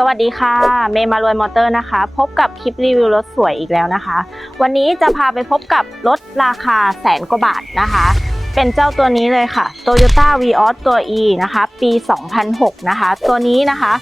สวัสดีค่ะ เมย์มารวยมอเตอร์นะคะ พบกับคลิปรีวิวรถสวยอีกแล้วนะคะ วันนี้จะพาไปพบกับรถราคาแสนกว่าบาทนะคะ เป็นเจ้าตัวนี้เลยค่ะ Toyota Vios ตัว E นะคะ ปี 2006 นะคะ ตัวนี้นะคะ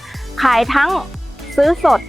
ขายทั้งซื้อสด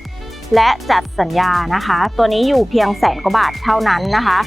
และจัดสัญญานะคะ ตัวนี้อยู่เพียงแสนกว่าบาทเท่านั้นนะคะ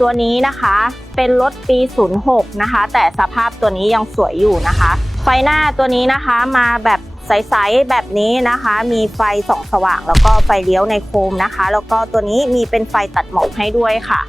ตัวนี้นะคะเป็นรถปี 06 นะคะ แต่สภาพตัวนี้ยังสวยอยู่นะคะ ไฟหน้าตัวนี้นะคะมาแบบ ใสๆแบบนี้นะคะ มีไฟส่องสว่าง แล้วก็ไฟเลี้ยวในโคมนะคะ แล้วก็ตัวนี้มีเป็นไฟตัดหมอกให้ด้วยค่ะ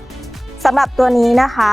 สำหรับตัวนี้นะคะ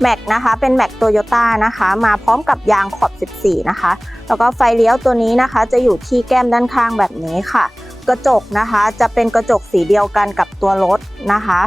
แม็กนะคะเป็นแม็กโตโยต้านะคะ มาพร้อมกับยางขอบ 14 นะคะ แล้วก็ไฟเลี้ยวตัวนี้นะคะ จะอยู่ที่แก้มด้านข้างแบบนี้ค่ะ กระจกนะคะจะเป็นกระจกสีเดียวกันกับตัวรถนะคะ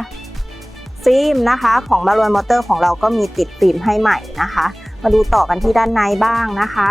ฟิล์มนะคะของมารวยมอเตอร์ของเราก็มีติดฟิล์มให้ใหม่นะคะ มาดูต่อกันที่ด้านในบ้างนะคะ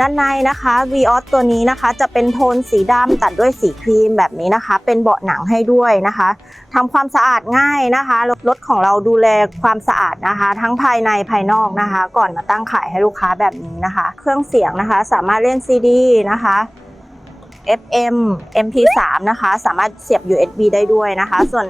ด้านในนะคะ v ีออตัวนี้นะคะ จะเป็นโทนสีดำตัดด้วยสีครีมแบบนี้นะคะ เป็นเบาะหนังให้ด้วยนะคะทำความสะอาดง่ายนะคะรถของเราดูแลความสะอาดนะคะ ทั้งภายในภายนอกนะคะ ก่อนมาตั้งขายให้ลูกค้าแบบนี้นะคะ เครื่องเสียงนะคะ สามารถเล่น CD นะคะ FM MP3 นะคะ สามารถเสียบ USB ได้ด้วยนะคะ ส่วน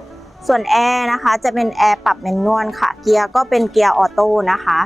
ส่วนแอร์นะคะจะเป็นแอร์ปรับแมนนวลค่ะ เกียร์ก็เป็นเกียร์ออโต้นะคะ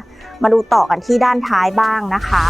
มาดูต่อกันที่ด้านท้ายบ้างนะคะ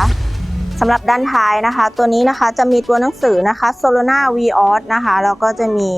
สำหรับด้านท้ายนะคะ ตัวนี้นะคะจะมีตัวหนังสือนะคะ Solana v o s นะคะแล้วก็จะมี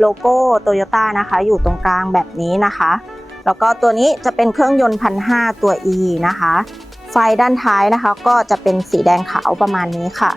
โลโก้ Toyota นะคะ อยู่ตรงกลางแบบนี้นะคะ แล้วก็ตัวนี้จะเป็นเครื่องยนต์พันห้าตัว E นะคะ ไฟด้านท้ายนะคะ ก็จะเป็นสีแดงขาวประมาณนี้ค่ะ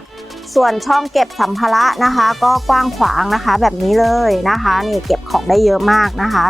ส่วนช่องเก็บสัมภาระนะคะ ก็กว้างขวางนะคะ แบบนี้เลยนะคะนี่เก็บของได้เยอะมากนะคะ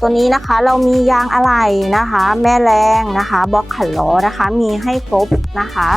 ตัวนี้นะคะเรามียางอะไหล่นะคะ แม่แรงนะคะบล็อกขันล้อนะคะ มีให้ครบนะคะ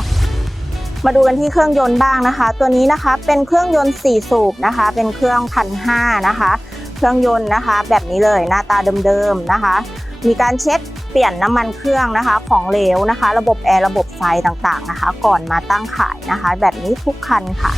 มาดูกันที่เครื่องยนต์บ้างนะคะ ตัวนี้นะคะเป็นเครื่องยนต์ 4 สูบนะคะ เป็นเครื่องพันห้านะคะ เครื่องยนต์นะคะ แบบนี้เลยหน้าตาเดิมๆนะคะ มีการเช็คเปลี่ยนน้ำมันเครื่องนะคะ ของเหลวนะคะ ระบบแอร์ระบบไฟต่างๆนะคะ ก่อนมาตั้งขายนะคะ แบบนี้ทุกคันค่ะ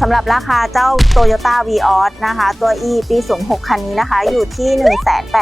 สำหรับราคาเจ้า Toyota Vios นะคะ ตัว E ปี 06 คันนี้นะคะ อยู่ที่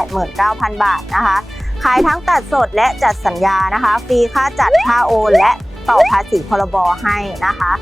189,000 บาทนะคะ ขายทั้งตัดสดและจัดสัญญานะคะ ฟรีค่าจัดค่าโอนและ ต่อภาษีพรบให้นะคะ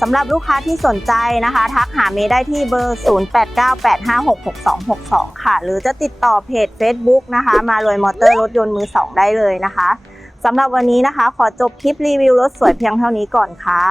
สำหรับลูกค้าที่สนใจนะคะ ทักหาเมย์ได้ที่เบอร์ 0898566262 ค่ะ หรือจะติดต่อเพจ Facebook นะคะ มารวยมอเตอร์รถยนต์มือ 2 ได้เลยนะคะสำหรับวันนี้นะคะ ขอจบคลิปรีวิวรถสวยเพียงเท่านี้ก่อนค่ะ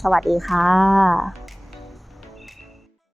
สวัสดีค่ะ